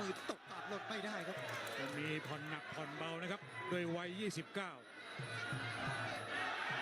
มือตกกาดหล่นไม่ได้ครับ จะมีผ่อนหนักผ่อนเบานะครับโดยวัย 29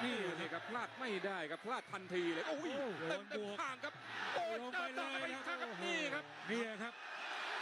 นี่นี่นะครับครับพลาดไม่ได้ครับพลาดทันทีเลยโอ้ยโอ้โหเต็มเต็บมวก ทางครับโอ้ยลงเดิไปนเลต่อไปยอีกคครัรั้บงครับนี่ครับ นี่ครับ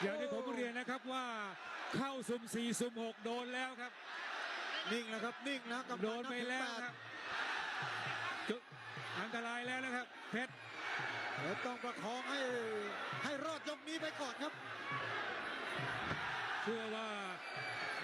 อย่างที่ผมเรียนนะครับว่าเข้าซุ่มสี่ซุ่มหกโดนแล้วครับ นิ่งแล้วครับ นิ่งนะกำโดนไปแล้วครับจุดอันตรายแล้วนะครับเพชร เดี๋ยวต้องประคองให้ให้รอดยกนี้ไปก่อนครับ เชื่อว่า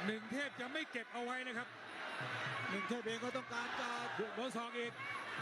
หนึ่งเทพจะไม่เก็บเอาไว้นะครับหนึ่งเทพเองก็ต้องการจะโดนสองอีก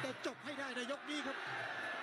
จะจบให้ได้ในยกนี้ครับ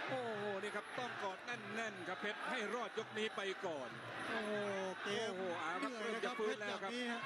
โอ้โหนี่ครับต้องกอดแน่นๆครับเพชรให้รอดยกนี้ไปก่อน โอ้โหเกมโอ้โหเอาครับเหนื่อยนะครับเริ่เพมชจะรฟื้นแล้วครับอย่างนี้ฮะ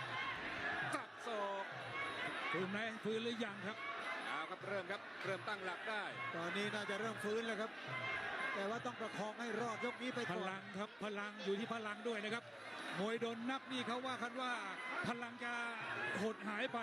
จับศอกฟื้นไหมฟื้นหรือยังครับเอาครับเริ่มครับเริ่มตั้งหลักได้ ตอนนี้น่าจะเริ่มฟื้นแล้วครับ แต่ว่าต้องประคองให้รอดยกนี้ไปพก่อนลังครับพลังอยู่ที่พลังด้วยนะครับ มวยโดนนับนี่เขาว่ากันว่าพลังจะหดหายไป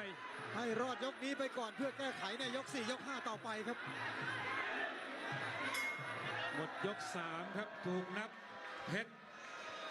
ให้รอดยกนี้ไปก่อนเพื่อแก้ไขในยก 4 ยก 5 ต่อไปครับ หมดยก 3 ครับถูกนับเพชร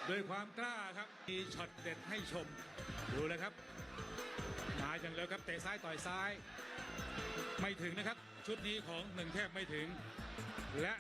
โดวยความกล้าครับ มีช็อตเด็ดให้ชม ดูเลยครับ มาจังเลยครับเตะซ้ายต่อยซ้าย ไม่ถึงนะครับ ชุดนี้ของหนึ่งแทบไม่ถึง และ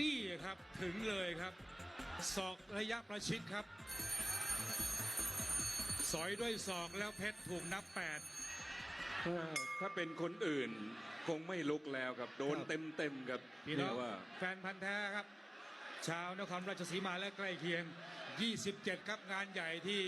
นี่ครับถึงเลยครับศอกระยะประชิดครับ สอยด้วยศอกแล้วเพชรถูกนับ8ถ้าเป็นคนอื่นคงไม่ลุกแล้วครับโดนครับเต็มเต็มๆครับพี่น้องเรียกว่าแฟนพันธ์แท้ครับ ชาวนครราชสีมาและใกล้เคียง 27 ครับงานใหญ่ที่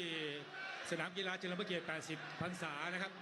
สนามกีฬาเฉลิมพระเกียรติ 80 พรรษานะครับ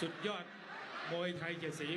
สุดยอดมวยไทยเกียรติศรี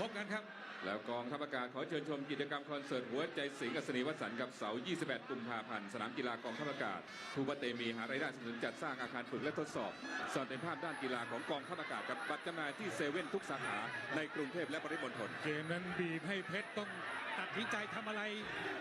พบกันครับ แล้วกองทัพอากาศขอเชิญชมกิจกรรมคอนเสิร์ตหัวใจสิงห์อัศนีวสันต์กับเสาร์ 28 กุมภาพันธ์ สนามกีฬากองทัพอากาศทูปะเตมีหารายได้สนับสนุนจัดสร้างอาคารฝึกและทดสอบสอนเป็นภาพด้านกีฬาของกองทัพอากาศกับบัตรจำหน่ายที่เซเว่นทุกสาขาในกรุงเทพและปริมณฑลเกมนั้นบีบให้เพชรต้องตัดสินใจทำอะไร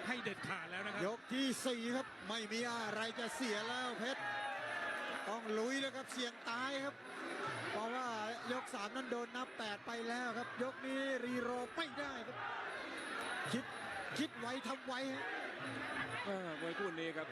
ให้เด็ดขาดแล้วนะครับยกที่4ครับไม่มีอะไรจะเสียแล้วเพชรต้องลุยแล้วครับเสี่ยงตายครับเพ ราะว่ายก3นั้นโดนนับ8ไปแล้วครับ ยกนี้รีโรไม่ได้ครับ คิดคิดไวทำไวฮะเออมวยคู่นี้ครับ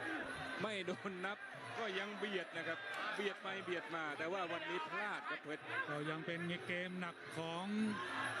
ไม่โดนนับก็ยังเบียดนะครับ เบียดไปเบียดมา แต่ว่าวันนี้พลาดครับเพชรก็ยังเป็นเกมหนักของ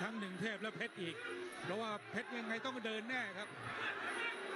ทั้งหนึ่งเทพและเพชรอีก เพราะว่าเพชรยังไงต้องเดินแน่ครับ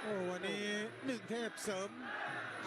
โอ้วันนี้หนึ่งเทพเสริม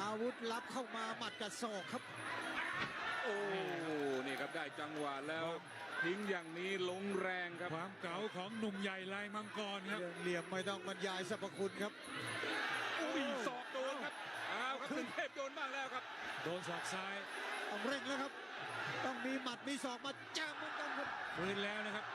อาวุธลับเข้ามาหมัดกับศอกครับ โอ้นี่ ครับได้จังหวะแล้วทิ้งอย่างนี้ลงแรงครับความเก๋าของหนุ่มใหญ่ลายมังกรครับเรื่องเหลี่ยมไม่ต้องบรรยายสรรพคุณครับอุ้ยศอกโดนครับอ้าวครับถึงเทพโดนบ้างแล้วครับ โดนศอกซ้ายต้องเร่งแล้วครับ ต้องมีหมัดมีศอกมาจ้ามเหมือนกันครับฟื้นแล้วนะครับ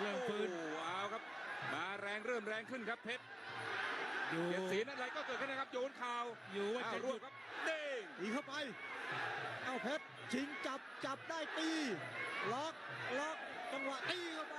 เริ่มโอ้ฟื้นเอาครับ มาแรงเริ่มแรงขึ้นครับเพชรอยู่เกียรติศรีนั่นอะไรก็เกิดขึ้นนะครับโยนข่าวอยู่ว่าอ้าจะวหรยุวบดครับเด้งตีเข้าไปเอาเพชรชิงจับจับได้ตีล็อกล็อกจังหวะตีเข้าไป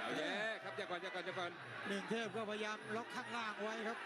เอาแย่ครับอย่าก่อนอย่าก่อนอย่าก่อนหนึ่งเทพก็พยายามล็อกข้างล่างไว้ครับ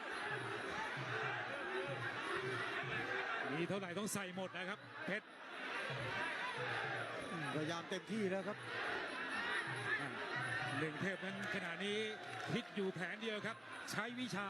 มีเท่าไหร่ต้องใส่หมดนะครับเพชรพยายามเต็มที่แล้วครับ หนึ่งเทพนั้นขณะนี้คิดอยู่แผนเดียวครับ ใช้วิชา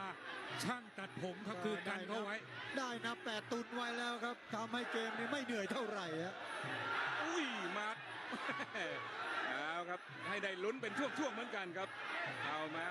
ช่างตัดผมครับคือกันเขาไว้ ได้นับแปดตุนไว้แล้วครับทำให้เกมนี้ไม่เหนื่อยเท่าไหร่ฮะอุ้ยมาดเอาครับให้ได้ลุ้นเป็นช่วงๆเหมือนกันครับ เอามา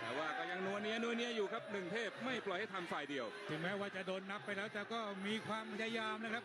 แต่ว่าก็ยังนัวเนียนัวเนียอยู่ครับหนึ่งเทพไม่ปล่อยให้ทำฝ่ายเดียว ถึงแม้ว่าจะโดนนับไปแล้วแต่ก็มีความพยายามนะครับ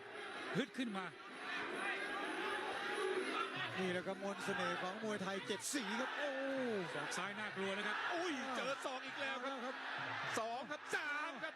ฮึดขึ้นมา นี่แหละครับมนต์เสน่ห์ของมวยไทยเจ็ดสีครับ โอ้ศอกซ้ายน่ากลัวนะครับ อุ้ย เจอสองอีกแล้วครับครับ สองครับสามครับ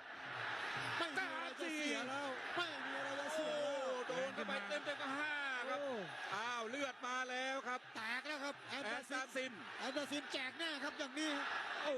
ไม่มีอะไรจะเสียแล้ว ไม่มีอะไรจะโอ้เสียแล้วโดนเข้าไปเต็มเต็มๆก็ห้าครับโอ้อ้าวเลือดมาแล้วครับ แตกแล้วครับ แอนแอเดอสร์ซาซินซินแอนเดอร์ซินแจกแน่ครับอย่างนี้ฮะโอ้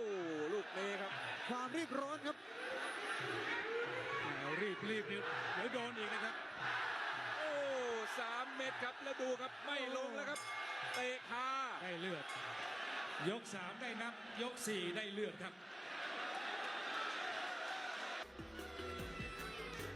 ลูกนี้ครับ ความรีบร้อนครับเอารีบรีบเดี๋ยวเดี๋ยวโดนอีกนะครับ สามเม็ดครับ แล้วดูครับไม่ลงแล้วครับ เตะคาได้เลือด ยกสามได้นับ ยกสี่ได้เลือดครับ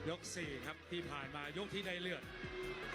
ยกสี่ครับที่ผ่านมายกที่ได้เลือด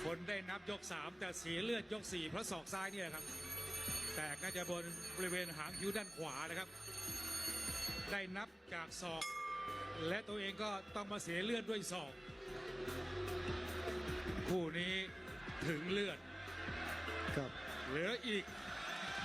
คนได้นับยกสามแต่เสียเลือดยกสี่เพราะศอกซ้ายเนี่ยครับ แตกน่าจะบนบริเวณหางคิ้วด้านขวานะครับ ได้นับจากศอก และตัวเองก็ต้องมาเสียเลือดด้วยศอกคู่นี้ ถึงเลือด ครับ เหลืออีก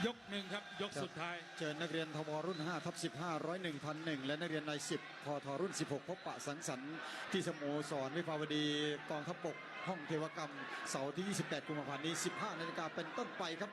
ยกหนึ่งครับ ยกครับ สุดท้ายเชิญนักเรียนทบรุ่น5ทับ15 1 0 1 0 0และนักเรียนนาย10พทรุ่น 16 พบปะสังสรรค์ที่สโมสรวิภาวดีกองทัพบกห้องเทวกรรมเสาร์ที่ 28 กุมภาพันธ์นี้ 15 นาฬิกาเป็นต้นไปครับ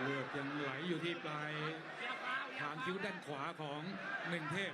เลือดยังไหลอยู่ที่ปลายหางคิ้วด้านขวาของหนึ่งเทพ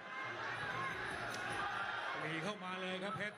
หนีเข้ามาเลยครับเพชร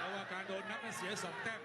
เพราะว่าการโดนนับนั้นเสียสองแต้ม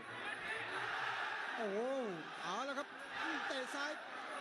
โอ้โหเอาแล้วครับเตะซ้าย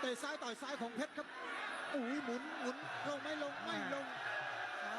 เตะซ้ายต่อยซ้ายของเพชรครับอุ้ยหมุนหมุนลงไม่ลงไม่ลง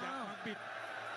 จะอ้าวมาปิด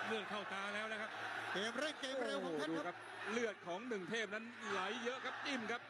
เลือดเข้าตาแล้วนะครับ เกมเร่งเกมเร็วของเพชรดูคครัรับบเลือดของหนึ่งเทพนั้นไหลเยอะครับจิ้มครับ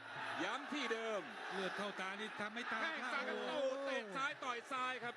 ย้ำที่เดิม เลือดเข้าตานี่ทำให้ตาแข้งพร่าซ้ายโอ้โต้เตะซ้ายต่อยซ้ายครับ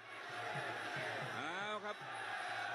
เอาครับ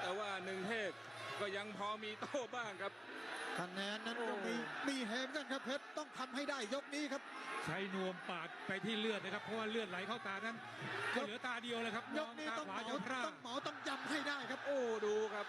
แต่ว่าหนึ่งเทพก็ยังพอมีโต้บ้างครับ คะแนนนั้นก็มีมีแหมกันครับเพชรต้องทำให้ได้ยกนี้ครับ ใช้นวมปาดไปที่เลือดนะครับ เพราะว่าเลือดไหลเข้าตานั้นก็เหลือตาเดียวเลยครับยมอกงนี้ตาต้องขเหวามายังพร่าต้องเหมาต้องยำให้ได้ครับ โอ้ดูครับ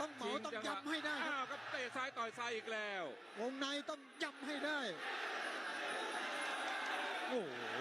ต้องเหมาต้องยำให้ได้คอ้ารับวครับเตะซ้ายต่อยซ้ายอีกแล้ว วงในต้องยำให้ได้โอ้โห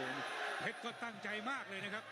เพชรก็ตั้งใจมากเลยนะครับ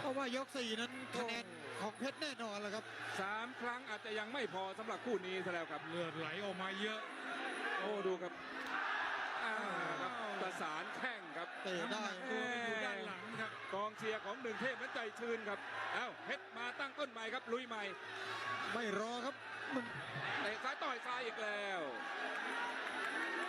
เพราะว่ายกสี่นั้นคะแนน ของเพชรแน่นอนแหละครับสามครั้งอาจจะยังไม่พอสำหรับคู่นี้ซะแล้วครับ เลือดไหลออกมาเยอะ โอ้ดูครับอ้าวครับ ประสานแข้งครับ เตะได้น้ำหนักตัวมันอยู่ด้านหลังครับ กองเชียร์ของหนึ่งเทพนั้นใจชื้นครับ เอ้าเพชรมาตั้งต้นใหม่ครับลุยใหม่ไม่รอครับมันเตะซ้ายต่อยซ้ายอีกแล้ว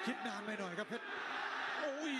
คิดนานไปหน่อยครับเพชรโอ้ย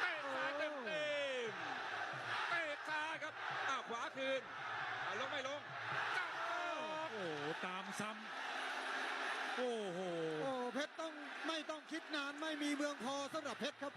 เตะซ้ายเต็มเต็มเตะซ้ายครับอ้าวขวาคืน เอาลงไม่ลงจับออกโอ้โหตามซ้ำโอ้โหโอ้เพชรต้องไม่ต้องคิดนานไม่มีเมืองพอสำหรับเพชรครับ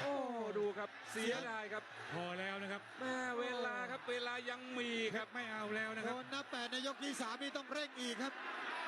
โอ้ดูครับเสียดายครับพอแล้วนะครับแม่เวลาครับเวลายังมีเพครัชบรไม่เอาแล้วนะคโดรับนนับแปดในยกที่สามนี่ต้องเร่งอีกครับ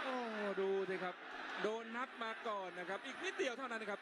โอ้ดูสิครับ โดนนับมาก่อนนะครับ อีกนิดเดียวเท่านั้นนะครับ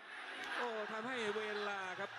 โอ้ทำให้เวลาครับ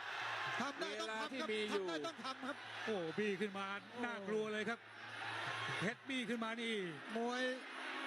ทำได้ต้องเวลาทำที่ครับมีอยู่ ทำได้ต้องทำครับ โอ้บี้ขึ้นมาน่ากลัวเลยครับ เพชรบี้ขึ้นมานี่มวย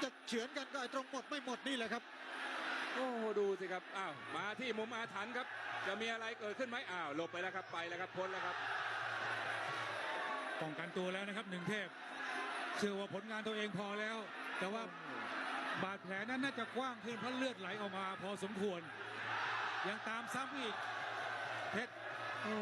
จะเฉือนกันก็ไอ้ตรงหมดไม่หมดนี่แหละครับ โอ้ดูสิครับอ้าวมาที่มุมอาถรรพ์ครับ จะมีอะไรเกิดขึ้นไหมอ้าวหลบไปแล้วครับไปแล้วครับพ้นแล้วครับป้องกันตัวแล้วนะครับหนึ่งเทพเชื่อว่าผลงานตัวเองพอแล้ว แต่ว่าบาดแผลนั้นน่าจะกว้างขึ้นเพราะเลือดไหลออกมาพอสมควร ยังตามซ้ำอีกเพชรโอ้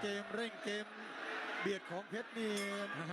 เกมเร่งเกมเบียดของเพชรนี่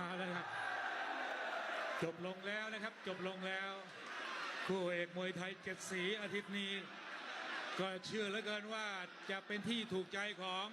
มาแล้วครับ จบลงแล้วนะครับ จบลงแล้ว คู่เอกมวยไทยเจ็ดสีอาทิตย์นี้ ก็เชื่อเหลือเกินว่าจะเป็นที่ถูกใจของ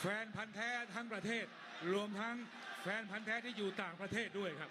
แฟนพันธ์แท้ทั้งประเทศ รวมทั้งแฟนพันธ์แท้ที่อยู่ต่างประเทศด้วยครับ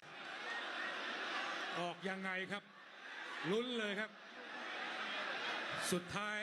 ออกยังไงครับ ลุ้นเลยครับ สุดท้าย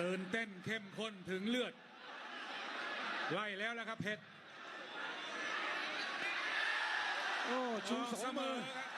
ตื่นเต้นเข้มข้นถึงเลือด ไล่แล้วแล้วครับเพชร โอ้ชูสองมือครับ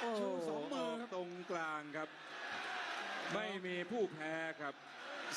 โอ้ชูสองมือครับตรงกลางครับ ไม่มีผู้แพ้ครับ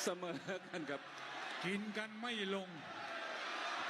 เสมอกันครับ กินกันไม่ลง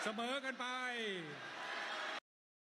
เสมอกันไป